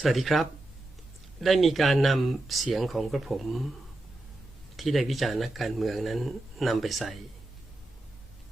สวัสดีครับ ได้มีการนำเสียงของกระผม ที่ได้วิจารณ์นักการเมืองนั้นนำไปใส่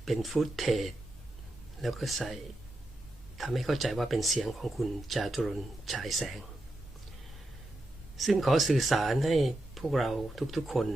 เป็นฟุตเทจแล้วก็ใส่ทำให้เข้าใจว่าเป็นเสียงของคุณจาตุรนต์ฉายแสง ซึ่งขอสื่อสารให้พวกเราทุกๆคน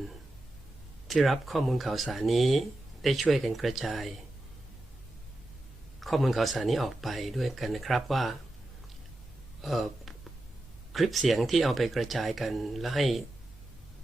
ที่รับข้อมูลข่าวสารนี้ได้ช่วยกันกระจาย ข้อมูลข่าวสารนี้ออกไปด้วยกันนะครับว่าเอ่อ ลิปเสียงที่เอาไปกระจายกัน และให้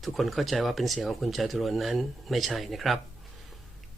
ทุกคนเข้าใจว่าเป็นเสียงของคุณจาตุรนนั้นไม่ใช่นะครับ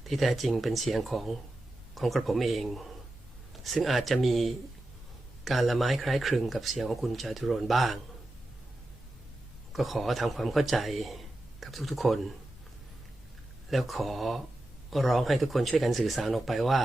ที่แท้จริงเป็นเสียงของของกระผมเอง ซึ่งอาจจะมีการละไม้คล้ายคลึงกับเสียงของคุณจาตุรนบ้าง ก็ขอทำความเข้าใจกับทุกๆคน แล้วขอร้องให้ทุกคนช่วยกันสื่อสารออกไปว่า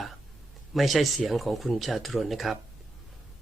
ไม่ใช่เสียงของคุณจาตุรนนะครับ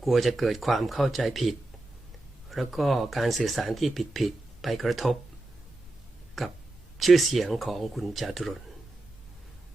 กลัวจะเกิดความเข้าใจผิด แล้วก็การสื่อสารที่ผิดๆไปกระทบกับชื่อเสียงของคุณจาตุรน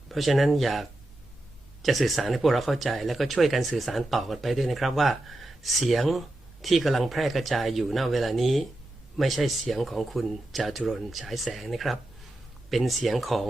เพราะฉะนั้นอยากจะสื่อสารให้พวกเราเข้าใจ แล้วก็ช่วยกันสื่อสารต่อกันไปด้วยนะครับว่า เสียงที่กำลังแพร่กระจายอยู่ณเวลานี้ ไม่ใช่เสียงของคุณจาตุรนฉายแสงนะครับ เป็นเสียงของ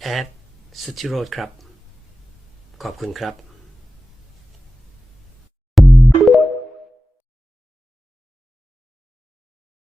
แอดสุธิโรธครับ ขอบคุณครับ